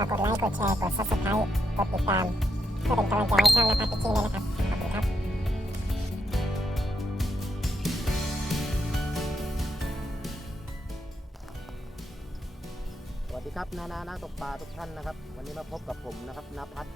ฝากกดไลค์ กดแชร์ กด subscribe กดติดตาม เพื่อเป็นกำลังใจให้ช่องนภัสพิชชิ่งด้วยนะครับ ขอบคุณครับสวัสดีครับนานานักตกปลาทุกท่านนะครับ วันนี้มาพบกับผมนะครับนภัส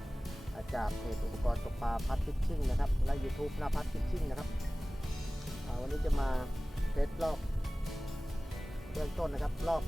จากเพจอุปกรณ์ตกปลาพัดฟิชชิ่งนะครับ และ YouTube นภัสฟิชชิ่งนะครับอ่าวันนี้จะมาเทสลอกเบื้องต้นนะครับลอก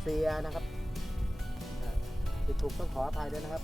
เซียนะครับ ผิดถูกต้องขออภัยด้วยนะครับ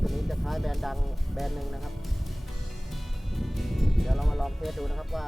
ตัวนี้จะคล้ายแบรนด์ดังแบรนด์หนึ่งนะครับ เดี๋ยวเรามาลองเทสดูนะครับว่า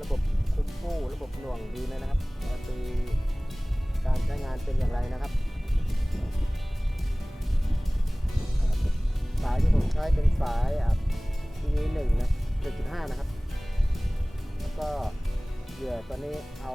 ระบบคุมคู่ระบบหน่วงดีไหมนะครับมาดูการใช้งานเป็นอย่างไรนะครับ สายที่ผมใช้เป็นสายทีวีหนึ่งนะหนึ่งจุดห้านะครับ แล้วก็เหยื่อตัวนี้เอา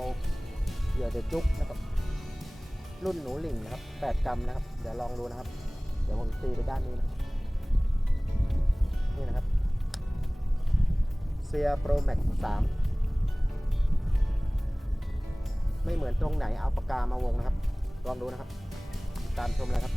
เหยื่อเดจุกนะครับ รุ่นหนูหลิงนะครับแปดกรัมนะครับ เดี๋ยวลองดูนะครับ เดี๋ยวผมตีไปด้านนี้นะนี่นะครับเซียโปรแม็กสามไม่เหมือนตรงไหนเอาปากกามาวงนะครับ ลองดูนะครับ ตามชมเลยครับ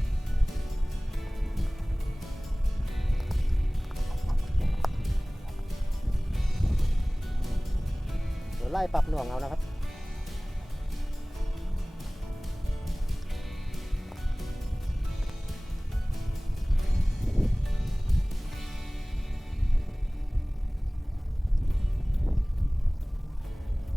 เดี๋ยวไล่ปรับหน่วงเอานะครับ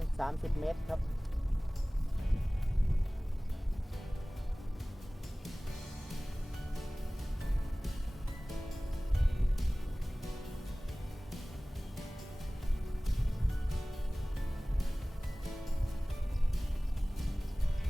ณ 30 เมตรครับ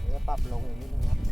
เดี๋ยวปรับลงอีกนิดนึงครับ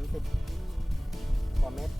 ประมสิบกว่าเมตร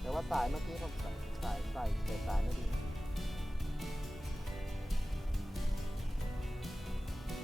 แต่ว่าสายเมื่อกี้ผมใส่สายใส่เศษสายไม่ดี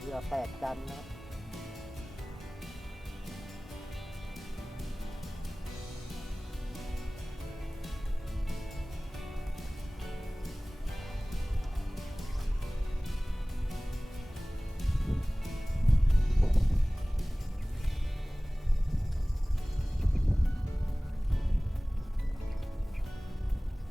เรือแปดกันนะครับ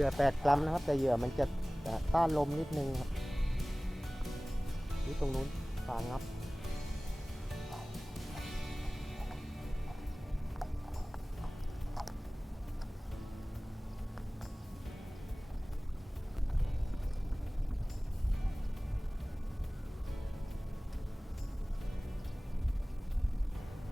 ยื่อ8กรัมนะครับ แต่เหยื่อมันจะต้านลมนิดนึงครับนี่ตรงนู้นปลางับ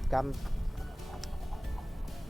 8 กรัม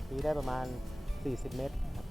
ตีได้ประมาณ 40 เมตรครับ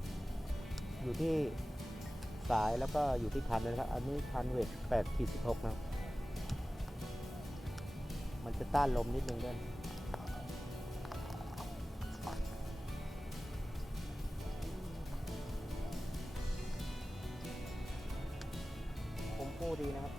อยู่ที่สายแล้วก็อยู่ที่คันเลยนะครับ อันนี้คันเวท8ขีด16 นะ มันจะต้านลมนิดนึงด้วยนะผมพูดดีนะครับ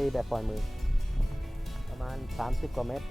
ตีแบบปล่อยมือ ประมาณ 30 กว่าเมตร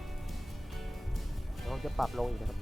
เราจะปรับลงอีกนะครับ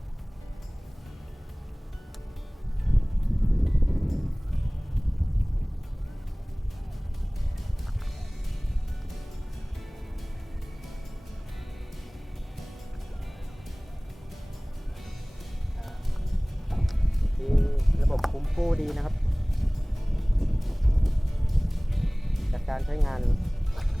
จากการใช้งาน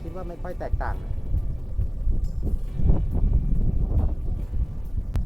คิดว่าไม่ค่อยแตกต่าง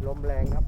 ลมแรงครับ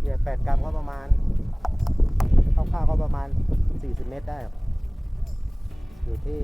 เหยื่อ8กรัมก็ประมาณคร่าวๆก็ประมาณ 40 เมตรได้ อยู่ที่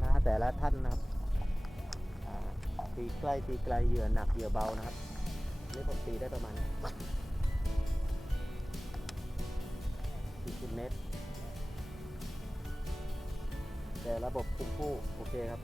น้าแต่ละท่านนะครับ ตีใกล้ตีไกลเหยื่อหนักเหยื่อเบานะครับนี่ผมตีได้ประมาณ40เมตร แต่ระบบคุมผู้โอเคครับ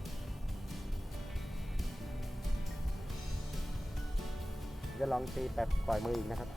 จะลองตีแบบปล่อยมืออีกนะครับ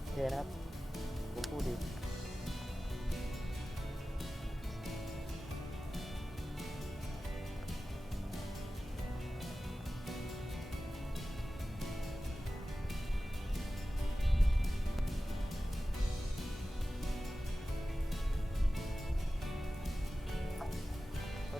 โอเคนะครับ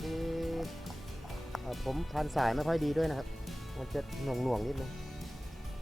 อดีเอ่อผมพันสายไม่ค่อยดีด้วยนะครับ มันจะหน่วงหน่วงๆนิดนึง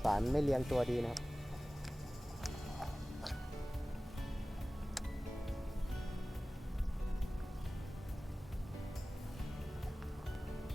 สารไม่เรียงตัวดีนะครับ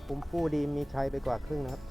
คุมฟูดีมีชัยไปกว่าครึ่งนะครับ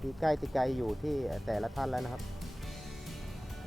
ตีใกล้ตีไกลอยู่ที่แต่ละท่านแล้วนะครับ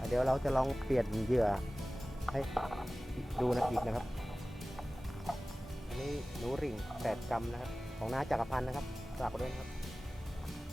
เดี๋ยวเราจะลองเปลี่ยนเหยื่อให้ดูนะอีกนะครับ นี้หนูริ่ง8กรัมนะครับ ของน้าจักรพันธ์นะครับฝากไว้ด้วยนะครับ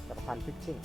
จักรพันธ์ฟิชชิ่ง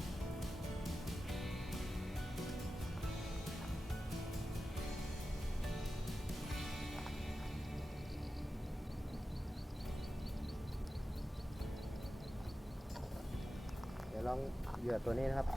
เดี๋ยวลองเหยื่อตัวนี้นะครับ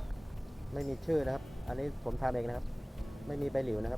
ไม่มีชื่อนะครับ อันนี้ผมทำเองนะครับ ไม่มีใบหลิวนะครับ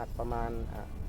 หนักประมาณ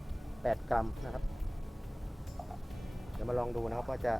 8 กรัมนะครับ เดี๋ยวมาลองดูนะครับว่าจะ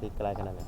ตีไกลขนาดไหน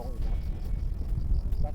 ลงอีกนะครับสัก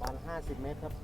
ประมาณ50เมตรครับ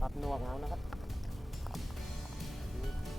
ปรับหน่วงเอานะครับ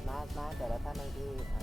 น้าน้าแต่ละท่านบางทีอะ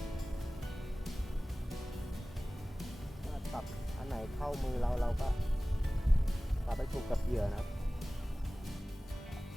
ถ้าปรับอันไหนเข้ามือเราเราก็ปรับไปถูกกับเหยื่อนะครับ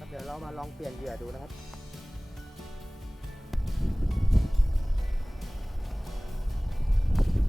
เดี๋ยวเรามาลองเปลี่ยนเหยื่อดูนะครับ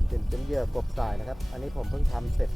เปลี่ยนเป็นเหยื่อกบสายนะครับ อันนี้ผมเพิ่งทำเสร็จ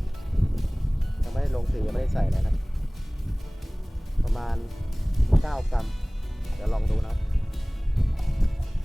ยังไม่ได้ลงสียังไม่ได้ใส่เลยนะประมาณ 9 กรัม เดี๋ยวลองดูนะครับ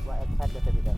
ว่าแอคชั่นจะเป็นยังไง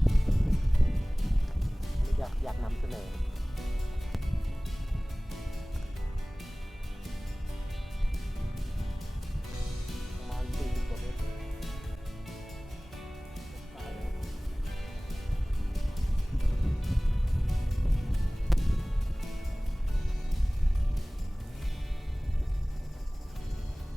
อันนี้อยากอยากนำเสนอ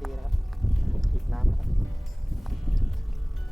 ตีนะครับติดน้ำนะครับ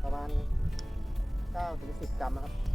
ประมาณ9ถึง10 กรัมนะครับ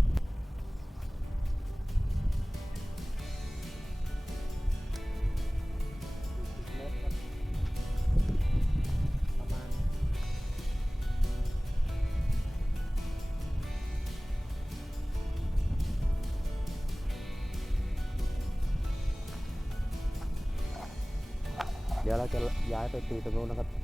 เดี๋ยวเราจะย้ายไปตีตรงนู้นนะครับ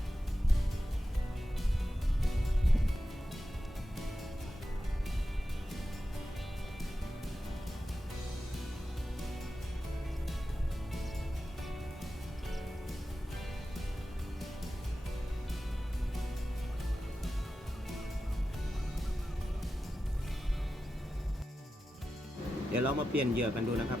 เดี๋ยวเรามาเปลี่ยนเหยื่อกันดูนะครับ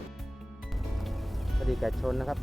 กระดีไก่ชนนะครับ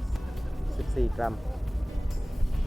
14 กรัม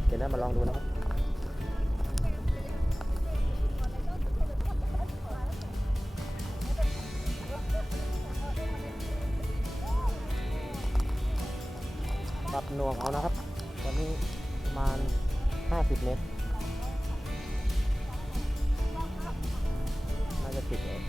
เดี๋ยวนะมาลองดูนะครับ ปรับหน่วงเอานะครับ ตอนนี้ประมาณ 50 เมตร น่าจะติดเลย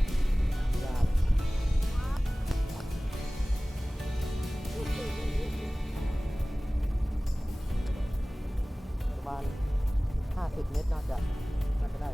สิบเมตรน่าจะน่าจะได้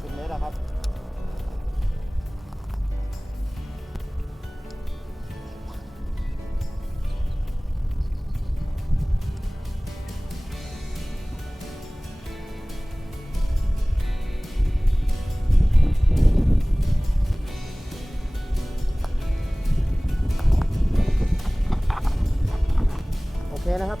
เคนะครับ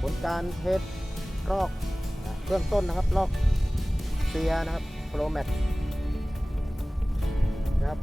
ผลการเทสรอกอะเบื้องต้นนะครับลอกเซียนะครับโปรแมทนะครับ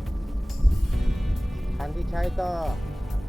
งที่ใช้ก็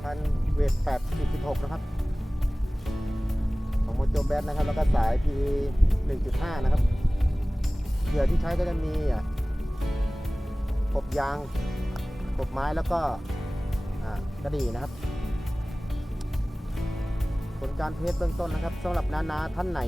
พันเวท8 46นะครับ ของโมโจแบทนะครับ แล้วก็สาย P 1.5นะครับเหยื่อที่ใช้ก็จะมีกบยางกบไม้แล้วก็กระดี่นะครับ การเทสเบื้องต้นนะครับสำหรับนานาท่านไหน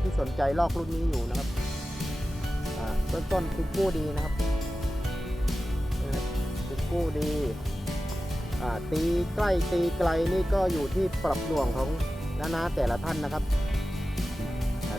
ที่สนใจลอกรุ่นนี้อยู่นะครับเบื้องต้นคุณกู้ดีนะครับครับคุณกู้ดีตีใกล้ตีไกลนี่ก็อยู่ที่ปรับหน่วงของนานาแต่ละท่านนะครับ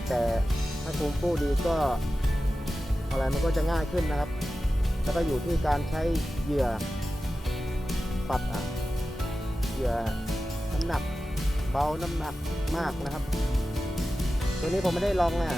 แต่ถ้าคุณกู้ดีก็อะไรมันก็จะง่ายขึ้นนะครับ แล้วก็อยู่ที่การใช้เหยื่อปรับอะเหยื่อน้ำหนัก เบาน้ำหนักมากนะครับ ตัวนี้ผมไม่ได้ลองอะ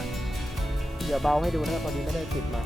เดี๋ยวเบาให้ดูนะครับพอดีไม่ได้ติดมา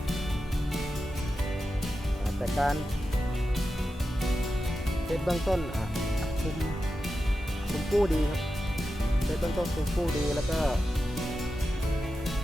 แต่การเซตเบื้องต้นอะคุมคุมกู้ดีครับเซตเบื้องต้นคุมกู้ดีแล้วก็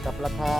กับราคา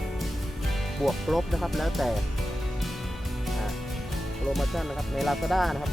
900 บวกลบนะครับ แล้วแต่โปรโมชั่นนะครับใน Lazada นะครับ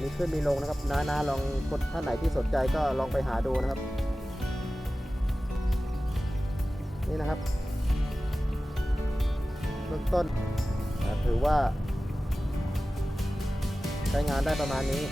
มีขึ้นมีลงนะครับน้านาลองคนท่านไหนที่สนใจก็ลองไปหาดูนะครับ นี่นะครับเบื้องต้นถือว่า ใช้งานได้ประมาณนี้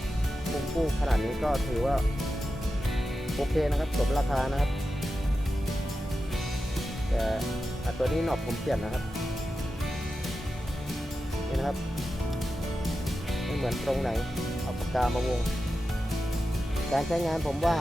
ปุ้งปูขนาดนี้ก็ถือว่า โอเคนะครับสมราคานะครับ แต่ตัวนี้หนอบผมเปลี่ยนนะครับ นี่นะครับไม่เหมือนตรงไหน เอาปากกามาวง การใช้งานผมว่า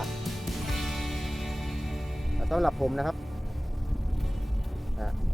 สำหรับผมนะครับ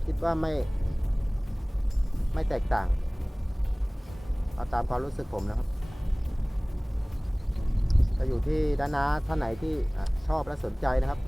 คิดว่าไม่ ไม่แตกต่าง เอาตามความรู้สึกผมนะครับก็อยู่ที่ด้านน้าท่านไหนที่ชอบและสนใจนะครับ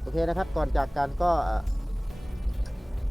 โอเคนะครับก่อนจากกันก็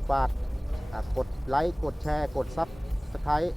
ฝากกดไลค์ กดแชร์ กดซับสไครต์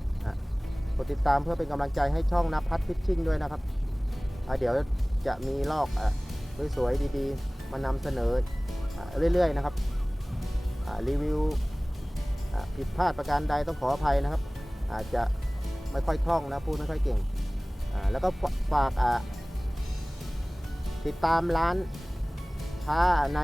กดติดตามเพื่อเป็นกำลังใจให้ช่องนับพัดพิชชิ่งด้วยนะครับเดี๋ยวจะมีลอกอสวยๆดีๆ มานำเสนออเรื่อยๆนะครับรีวิวผิดพลาดประการใดต้องขออภัยนะครับ อาจจะไม่ค่อยคล่องนะพูดไม่ค่อยเก่ง แล้วก็ฝากติดตามร้านค้าใน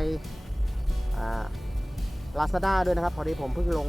ลาซาด้าด้วยนะครับ พอดีผมเพิ่งลง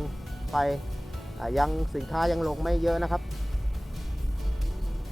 ไปยังสินค้ายังลงไม่เยอะนะครับ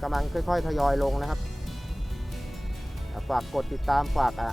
กำลังค่อยๆทยอยลงนะครับ ฝากกดติดตามฝากอะ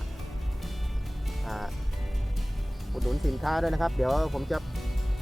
อุดหนุนสินค้าด้วยนะครับ เดี๋ยวผมจะ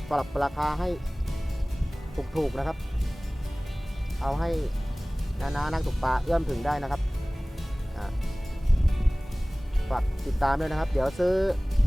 ปรับราคาให้ถูกๆนะครับ เอาให้นานานักตกปลาเอื้อมถึงได้นะครับฝากติดตามด้วยนะครับ เดี๋ยวซื้อ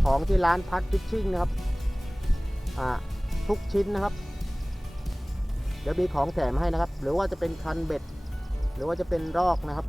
ของที่ร้านพัดฟิชชิ่งนะครับทุกชิ้นนะครับ เดี๋ยวมีของแถมให้นะครับ หรือว่าจะเป็นคันเบ็ด รือว่าจะเป็นรอกนะครับ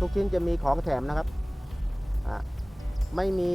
ทุกชิ้นจะมีของแถมนะครับไม่มี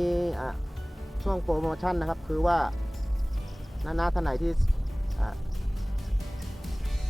ช่วงโปรโมชั่นนะครับ คือว่านานาท่านไหนที่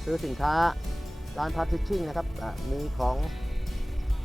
ซื้อสินค้าร้านพัทฟิชชิ่งนะครับมีของ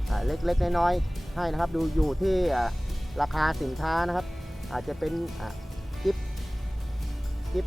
อเล็กๆน้อยๆให้นะครับ ดูอยู่ที่ราคาสินค้านะครับ อาจจะเป็นกิฟกิฟ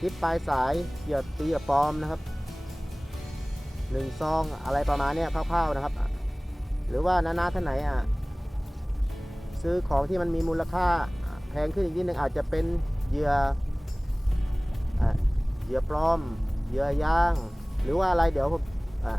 กิฟปลายสายเหยื่อตีเหยื่อปลอมนะครับ หนึ่งซองอะไรประมาณเนี้ยคร่าวๆนะครับ หรือว่านาๆท่านไหนอะซื้อของที่มันมีมูลค่าแพงขึ้นอีกนิดนึงอาจจะเป็นเหยื่ออเหยื่อปลอมเหยื่อย่าง หรือว่าอะไรเดี๋ยวผมอะ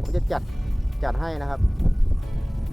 ผมจะจัดจัดให้นะครับ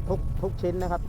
ทุกทุกชิ้นนะครับ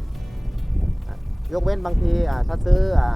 ยกเว้นบางทีอะถ้าซื้ออะ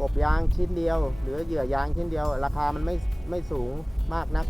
กบยางชิ้นเดียว หรือเหยื่อยางชิ้นเดียว ราคามันไม่ไม่สูงมากนัก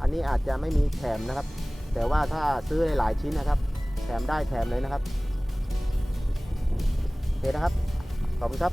อันนี้อาจจะไม่มีแถมนะครับ แต่ว่าถ้าซื้อหลายๆชิ้นนะครับ แถมได้แถมเลยนะครับโอเคนะครับขอบคุณครับ